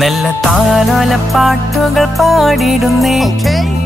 നല്ല താലോല പാട്ടുകൾ പാടിടുന്നേ.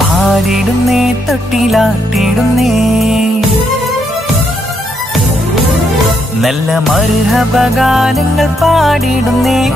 പാടിടുന്നേ തൊട്ടിലാട്ടിടുന്നേ. നല്ല മരുഹബഗാനങ്ങൾ പാടിടുന്നേ.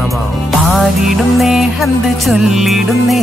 പാടിടുന്നേ ഹന്ത് ചൊല്ലിടുന്നേ.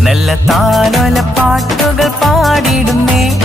നല്ല താലോല പാട്ടുകൾ പാടിടുന്നേ.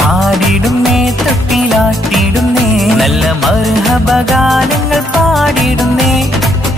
പാടിടുന്നേ തൊട്ടിലാട്ടിടുന്നേ. നല്ല മർഹബഗാനങ്ങൾ പാടിടുന്നേ.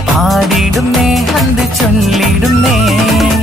പാടിടുന്നേ ഹന്ത് ചൊല്ലിടുന്നേ.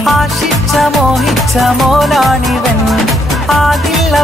ആശിച്ച മോഹിച്ച മോനാണിവൻ.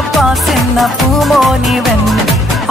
ആദില്ല പാസ് എന്ന പൂമോനിവൻ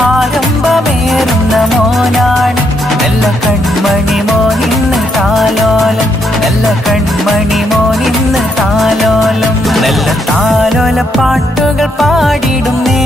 ആരംഭമേറുന്ന മോനാണ്. നല്ല കൺമണി മോനിന്ന് താലോലം. നല്ല കൺമണി മോനിന്ന് താലോലം. നല്ല താലോല പാട്ടുകൾ പാടിടുന്നേ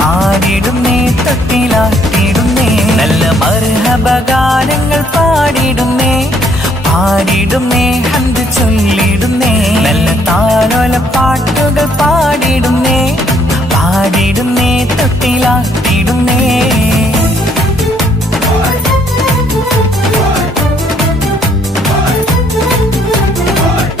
പാടിടുന്നേ തൊട്ടിലാട്ടിടുന്നേ. നല്ല മർഹബഗാനങ്ങൾ പാടിടുന്നേ പാടിടുന്നേ ഹന്ത് ചൊല്ലിടുന്നേ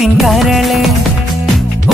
ഫീസത്തിൻ കരൾ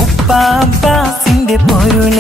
ഉപ്പാബാസിന്റെ പൊരുൾ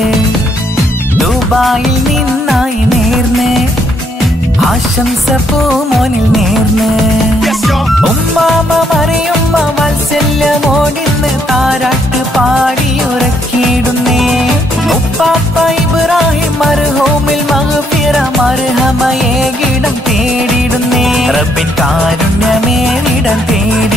ദുബായിൽ നിന്നായി നേർന്ന് ആശംസ പൂമോനിൽ നേർന്ന്. ഉമ്മാമ മറിയുമ്മ മത്സല്യമോടിന്ന് താരാട്ട് പാടിയുറക്കിയിടുന്നേ. ഉപ്പാപ്പ ഇബ്രാഹിം മർഹൂമിൽ മഹഫിറ മർഹമയേകിടം തേടിയിടുന്നേ റബ്ബിൻ കാരുണ്യമേറിടം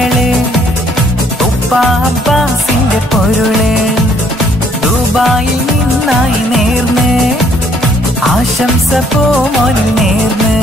ഫീസത്തിൻ ഉപ്പാബാസിന്റെ പൊരുൾ ദുബായിൽ നിന്നായി നേർന്ന്. ആശംസ പോമോനിൽ നേർന്ന്.